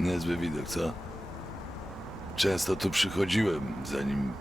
Niezły widok, co? Często tu przychodziłem, zanim...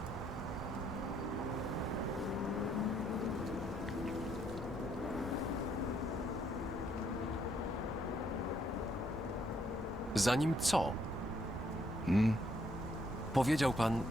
Zanim co? Powiedział pan,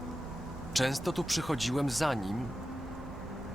często tu przychodziłem zanim.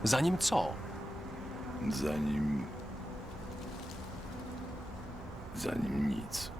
Zanim co? Zanim... Zanim nic.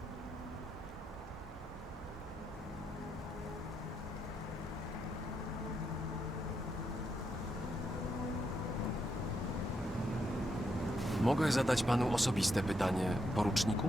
Mogę zadać panu osobiste pytanie, poruczniku?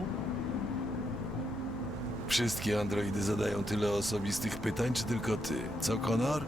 Wszystkie androidy zadają tyle osobistych pytań, czy tylko ty? Co, Konor?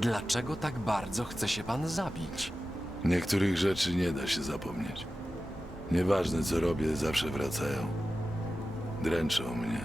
Dlaczego tak bardzo chce się pan zabić? Niektórych rzeczy nie da się zapomnieć. Nieważne co robię, zawsze wracają. Dręczą mnie.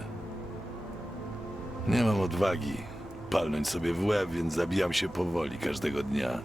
Nie mam odwagi palnąć sobie w łeb, więc zabijam się powoli każdego dnia.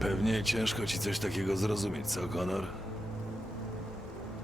Pewnie ciężko ci coś takiego zrozumieć, co, Konor?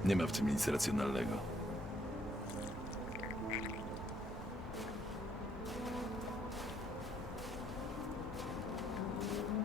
Nie ma w tym nic racjonalnego.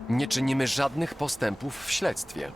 Nie czynimy żadnych postępów w śledztwie.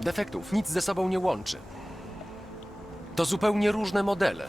Defektów nic ze sobą nie łączy. To zupełnie różne modele,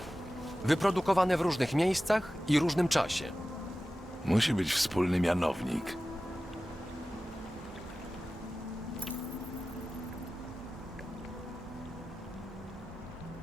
wyprodukowane w różnych miejscach i różnym czasie. Musi być wspólny mianownik.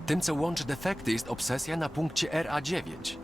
Tym, co łączy defekty, jest obsesja na punkcie RA9.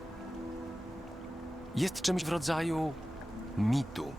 Jest czymś w rodzaju mitu.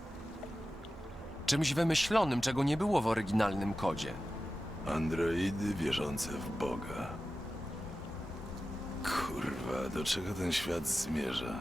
Czymś wymyślonym, czego nie było w oryginalnym kodzie. Androidy wierzące w Boga. Do czego ten świat zmierza?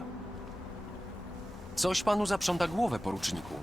Coś panu zaprząta głowę, poruczniku.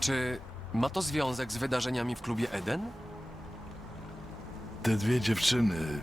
Czy ma to związek z wydarzeniami w klubie Eden? Te dwie dziewczyny.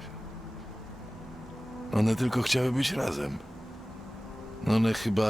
One tylko chciały być razem. One chyba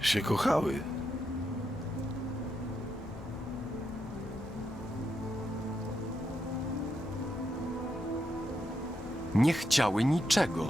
się kochały. Nie chciały niczego.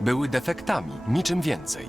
Były defektami, niczym więcej.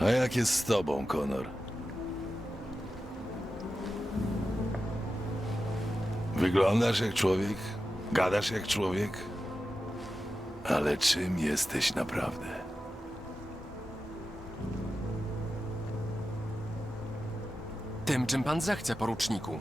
A jak jest z tobą, Konor? Wyglądasz jak człowiek, gadasz jak człowiek, ale czym jesteś naprawdę? Tym, czym pan zechce, poruczniku.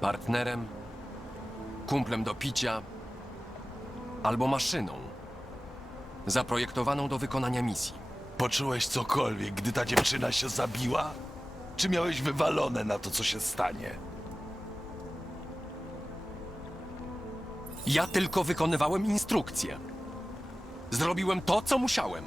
Partnerem, kumplem do picia, albo maszyną, zaprojektowaną do wykonania misji. Poczułeś cokolwiek, gdy ta dziewczyna się zabiła? Czy miałeś wywalone na to, co się stanie? Ja tylko wykonywałem instrukcje. Zrobiłem to, co musiałem.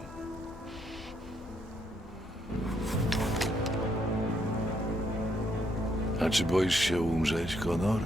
A czy boisz się umrzeć, Konor?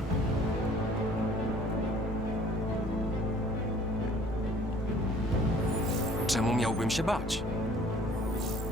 Czemu miałbym się bać?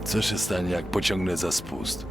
Co się stanie, jak pociągnę za spust?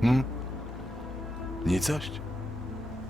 Hm? Nicość?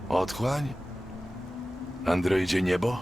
Otchłań? Androidzie niebo?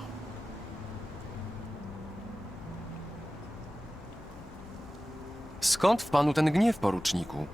Skąd w panu ten gniew, poruczniku?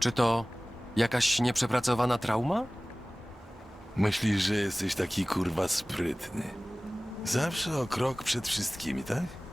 Czy to jakaś nieprzepracowana trauma? Myślisz, że jesteś taki kurwa sprytny. Zawsze o krok przed wszystkimi, tak?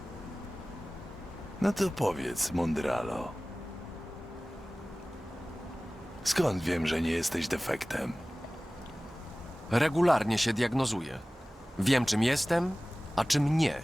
No to powiedz, Mondralo. Skąd wiem, że nie jesteś defektem? Regularnie się diagnozuję. Wiem, czym jestem, a czym nie.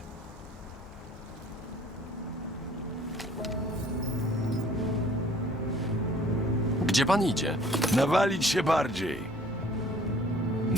Gdzie pan idzie? Nawalić się bardziej.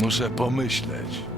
Muszę pomyśleć.